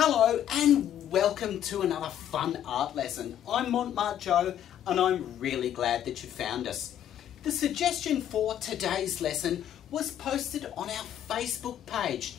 Hello and welcome to another fun art lesson. I'm Mont Marte Joe and I'm really glad that you found us. The suggestion for today's lesson was posted on our Facebook page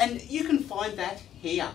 and you can find that here.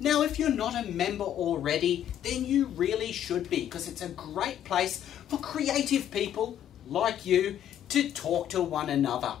Now if you're not a member already then you really should be because it's a great place for creative people like you to talk to one another.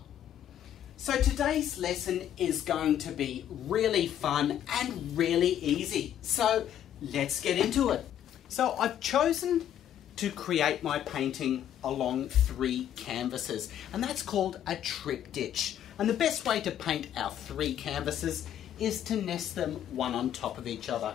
So today's lesson is going to be really fun and really easy. So let's get into it. So I've chosen to create my painting along three canvases and that's called a triptych. And the best way to paint our three canvases is to nest them one on top of each other.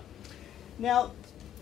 Now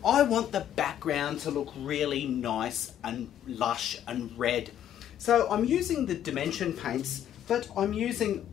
I want the background to look really nice and lush and red. So I'm using the dimension paints but I'm using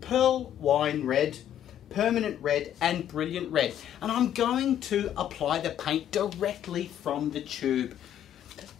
Pearl Wine Red, Permanent Red and Brilliant Red. And I'm going to apply the paint directly from the tube.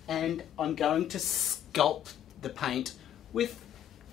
And I'm going to sculpt the paint with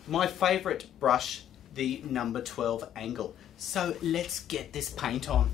my favourite brush, the number 12 angle. So let's get this paint on.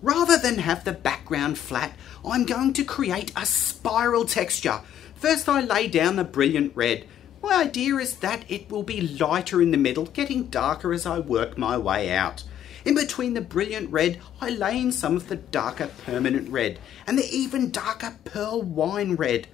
Rather than have the background flat, I'm going to create a spiral texture. First I lay down the brilliant red, my idea is that it will be lighter in the middle, getting darker as I work my way out. In between the brilliant red, I lay in some of the darker permanent red and the even darker pearl wine red.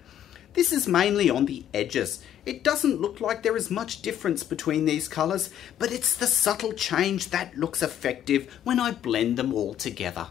This is mainly on the edges. It doesn't look like there is much difference between these colours, but it's the subtle change that looks effective when I blend them all together.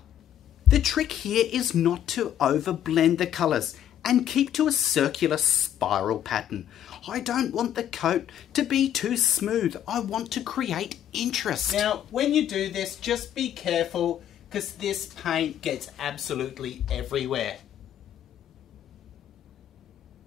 The trick here is not to overblend the colours and keep to a circular spiral pattern. I don't want the coat to be too smooth. I want to create interest. Now, when you do this, just be careful because this paint gets absolutely everywhere.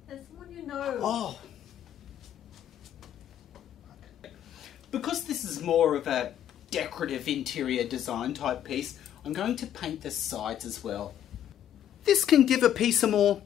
There's someone you know. Oh. Because this is more of a decorative interior design type piece, I'm going to paint the sides as well. This can give a piece a more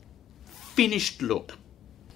finished look.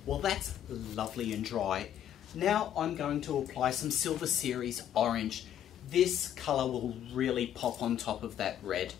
Well, that's lovely and dry. Now I'm going to apply some Silver Series orange. This colour will really pop on top of that red.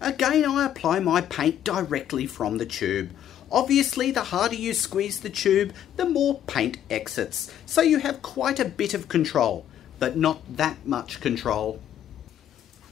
Again, I apply my paint directly from the tube. Obviously, the harder you squeeze the tube, the more paint exits. So you have quite a bit of control, but not that much control.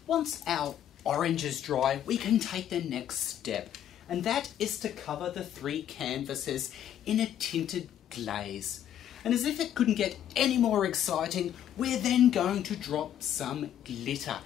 Once our orange is dry, we can take the next step and that is to cover the three canvases in a tinted glaze. And as if it couldn't get any more exciting, we're then going to drop some glitter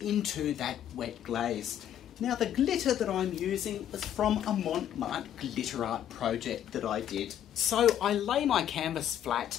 into that wet glaze. Now the glitter that I'm using is from a Mont Marte glitter art project that I did. So I lay my canvas flat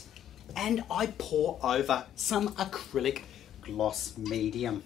and I pour over some acrylic gloss medium.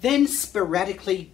Then sporadically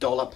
dollop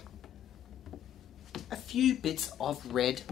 a few bits of red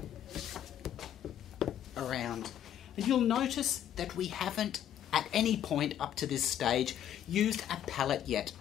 around. And you'll notice that we haven't, at any point up to this stage, used a palette yet.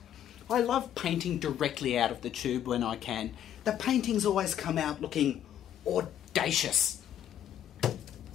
I love painting directly out of the tube when I can. The paintings always come out looking audacious.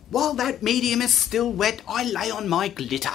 While that medium is still wet, I lay on my glitter.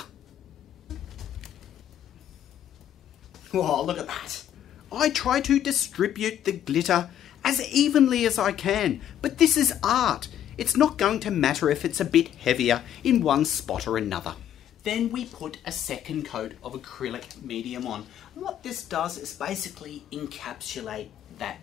Oh, look at that. I try to distribute the glitter as evenly as I can, but this is art. It's not going to matter if it's a bit heavier in one spot or another. Then we put a second coat of acrylic medium on. And what this does is basically encapsulate that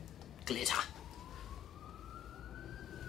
glitter.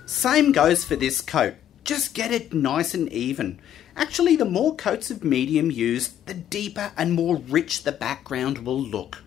Same goes for this coat. Just get it nice and even. Actually, the more coats of medium used, the deeper and more rich the background will look.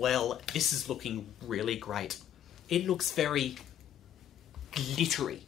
Well, this is looking really great. It looks very glittery.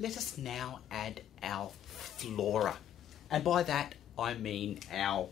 Let us now add our flora. And by that, I mean our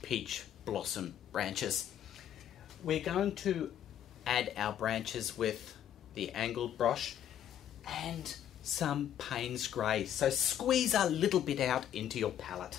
peach blossom branches. We're going to add our branches with the angled brush and some Payne's Grey. So squeeze a little bit out into your palette.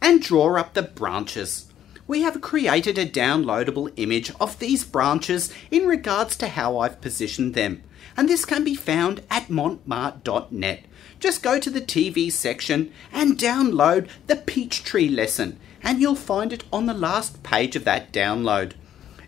And draw up the branches. We have created a downloadable image of these branches in regards to how I've positioned them. And this can be found at montmarte.net. Just go to the TV section and download the Peachtree lesson, and you'll find it on the last page of that download.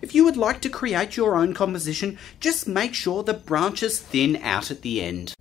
If you would like to create your own composition, just make sure the branches thin out at the end.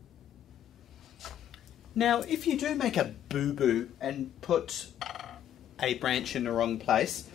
Now, if you do make a boo-boo and put a branch in the wrong place,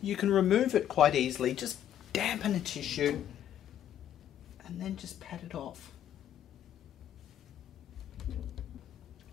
you can remove it quite easily. Just dampen a tissue and then just pat it off.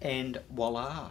And voila!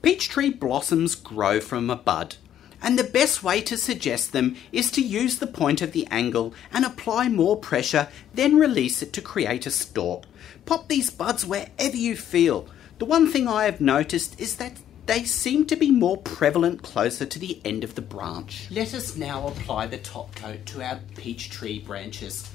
Peach tree blossoms grow from a bud, and the best way to suggest them is to use the point of the angle and apply more pressure, then release it to create a stalk. Pop these buds wherever you feel. The one thing I have noticed is that they seem to be more prevalent closer to the end of the branch. Let us now apply the top coat to our peach tree branches.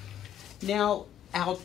Now, our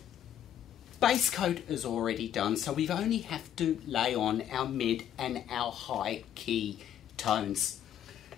base coat is already done, so we only have to lay on our mid and our high key tones.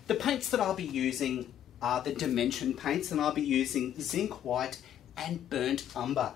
The paints that I'll be using are the dimension paints, and I'll be using zinc white and burnt umber.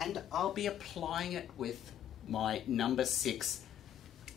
And I'll be applying it with my number six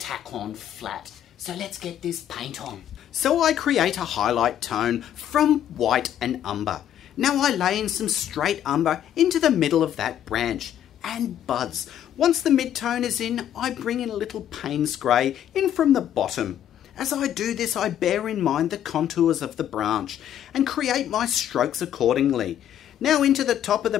Taklon flat. So let's get this paint on. So I create a highlight tone from white and umber. Now I lay in some straight umber into the middle of that branch and buds. Once the mid-tone is in, I bring in a little Payne's Grey in from the bottom. As I do this, I bear in mind the contours of the branch and create my strokes accordingly. Now into the top of the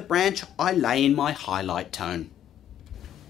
branch, I lay in my highlight tone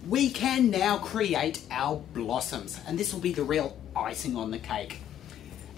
we can now create our blossoms and this will be the real icing on the cake.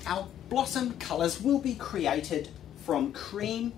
Our blossom colours will be created from cream,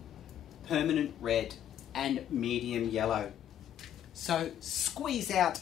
permanent red and medium yellow. So squeeze out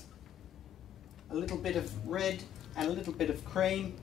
a little bit of red and a little bit of cream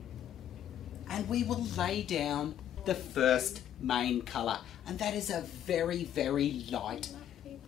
and we will lay down the first main colour and that is a very very light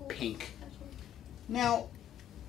pink. Now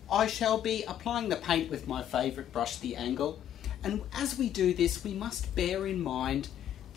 I shall be applying the paint with my favourite brush, the angle. And as we do this, we must bear in mind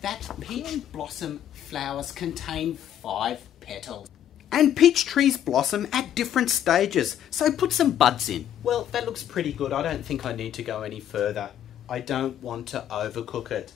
that peach blossom flowers contain five petals. And peach trees blossom at different stages, so put some buds in. Well, that looks pretty good. I don't think I need to go any further. I don't want to overcook it.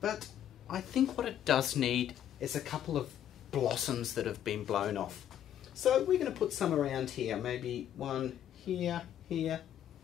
But I think what it does need is a couple of blossoms that have been blown off. So we're going to put some around here, maybe one here, here,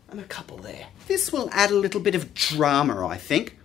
and a couple there. This will add a little bit of drama, I think.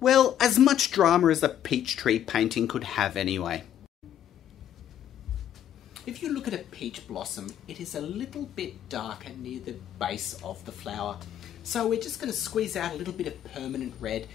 Well, as much drama as a peach tree painting could have anyway. If you look at a peach blossom, it is a little bit darker near the base of the flower. So we're just going to squeeze out a little bit of permanent red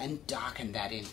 and darken that in.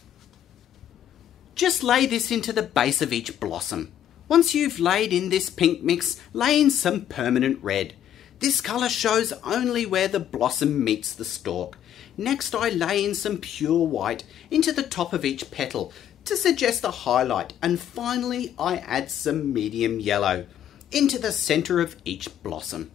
Just lay this into the base of each blossom. Once you've laid in this pink mix, lay in some permanent red. This colour shows only where the blossom meets the stalk. Next I lay in some pure white into the top of each petal to suggest a highlight and finally I add some medium yellow into the centre of each blossom.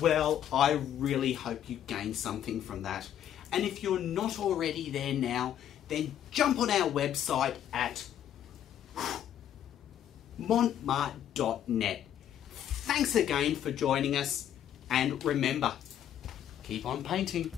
Well, I really hope you gained something from that. And if you're not already there now, then jump on our website at montmarte.net. Thanks again for joining us, and remember, keep on painting.